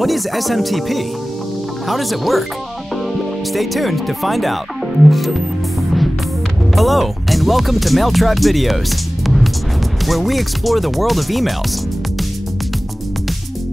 What is SMTP? How does it work? Stay tuned to find out. Hello, and welcome to Mailtrap Videos, where we explore the world of emails.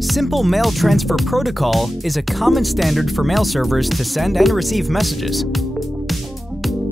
Simple Mail Transfer Protocol is a common standard for mail servers to send and receive messages.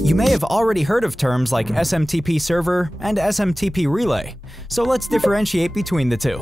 You may have already heard of terms like SMTP server and SMTP relay, so let's differentiate between the two.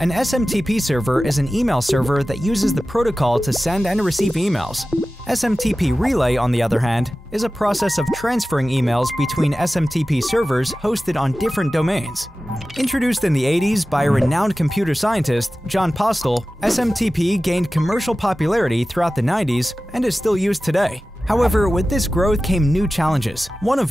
An SMTP server is an email server that uses the protocol to send and receive emails. SMTP relay, on the other hand, is a process of transferring emails between SMTP servers hosted on different domains. Introduced in the 80s by a renowned computer scientist, Jon Postel, SMTP gained commercial popularity throughout the 90s and is still used today. However, with this growth came new challenges, one of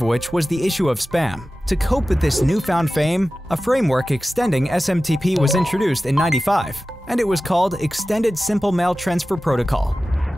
which was the issue of spam. To cope with this newfound fame, a framework extending SMTP was introduced in 95, and it was called Extended Simple Mail Transfer Protocol.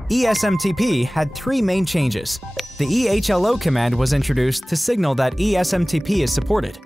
ESMTP had three main changes. The EHLO command was introduced to signal that ESMTP is supported.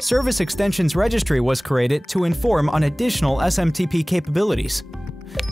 Service Extensions Registry was created to inform on additional SMTP capabilities.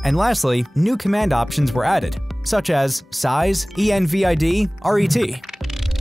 And lastly, new command options were added, such as size, ENVID, RET.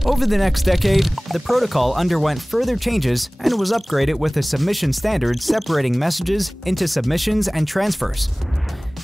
Over the next decade, the protocol underwent further changes and was upgraded with a submission standard separating messages into submissions and transfers.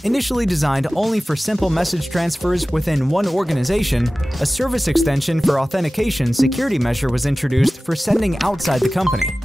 Initially designed only for simple message transfers within one organization, a service extension for authentication security measure was introduced for sending outside the company.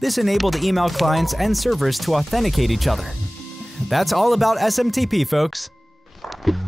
This enabled email clients and servers to authenticate each other. That's all about SMTP, folks.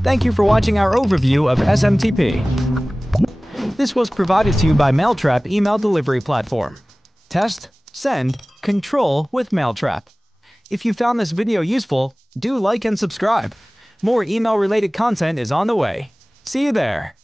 Thank you for watching our overview of SMTP. This was provided to you by Mailtrap email delivery platform. Test, send, control with Mailtrap. If you found this video useful, do like and subscribe. More email-related content is on the way. See you there!